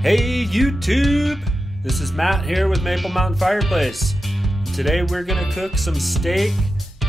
Hey YouTube! This is Matt here with Maple Mountain Fireplace. Today we're gonna cook some steak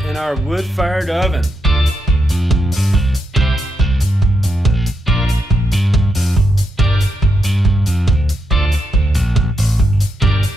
in our wood-fired oven.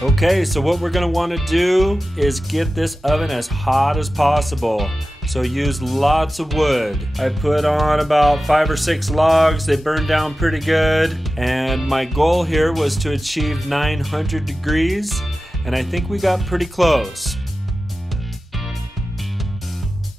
Okay, so what we're gonna wanna do is get this oven as hot as possible. So use lots of wood. I put on about five or six logs. They burned down pretty good. And my goal here was to achieve 900 degrees. And I think we got pretty close.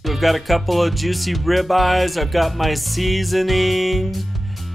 We've got a couple of juicy ribeyes. I've got my seasoning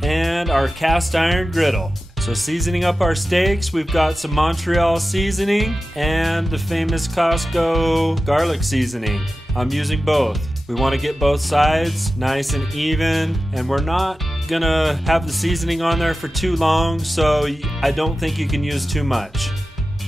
and our cast iron griddle. So seasoning up our steaks, we've got some Montreal seasoning and the famous Costco garlic seasoning. I'm using both. We want to get both sides nice and even and we're not gonna have the seasoning on there for too long so I don't think you can use too much.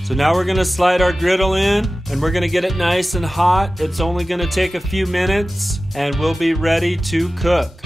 So now we're gonna slide our griddle in and we're gonna get it nice and hot. It's only gonna take a few minutes and we'll be ready to cook.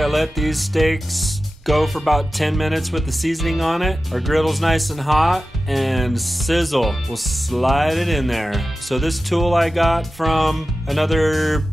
I let these steaks go for about 10 minutes with the seasoning on it. Our griddle's nice and hot and sizzle. We'll slide it in there. So this tool I got from another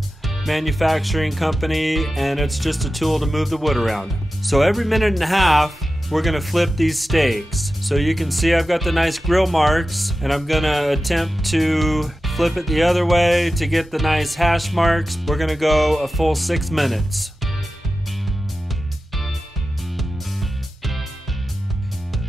manufacturing company and it's just a tool to move the wood around. So every minute and a half we're gonna flip these steaks. So you can see I've got the nice grill marks and I'm gonna attempt to flip it the other way to get the nice hash marks. We're gonna go a full six minutes.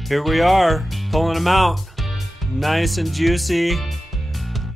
Here we are, pulling them out. Nice and juicy.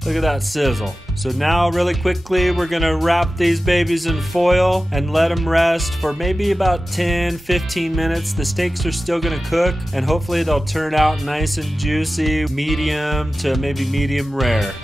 Look at that sizzle. So now really quickly, we're gonna wrap these babies in foil and let them rest for maybe about 10, 15 minutes. The steaks are still gonna cook and hopefully they'll turn out nice and juicy, medium to maybe medium rare.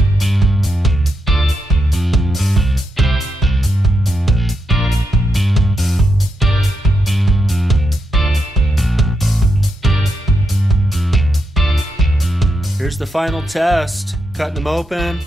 Here's the final test. Cutting them open.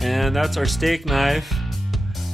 And that's our steak knife.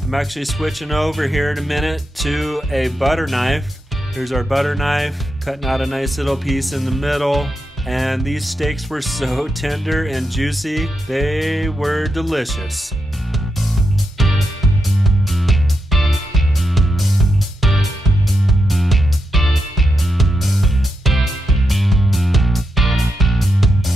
I'm actually switching over here in a minute to a butter knife. Here's our butter knife, cutting out a nice little piece in the middle. And these steaks were so tender and juicy, they were delicious.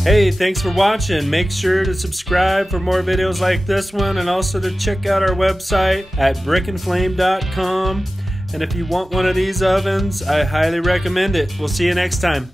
Hey, thanks for watching. Make sure to subscribe for more videos like this one and also to check out our website at brickandflame.com. And if you want one of these ovens, I highly recommend it. We'll see you next time.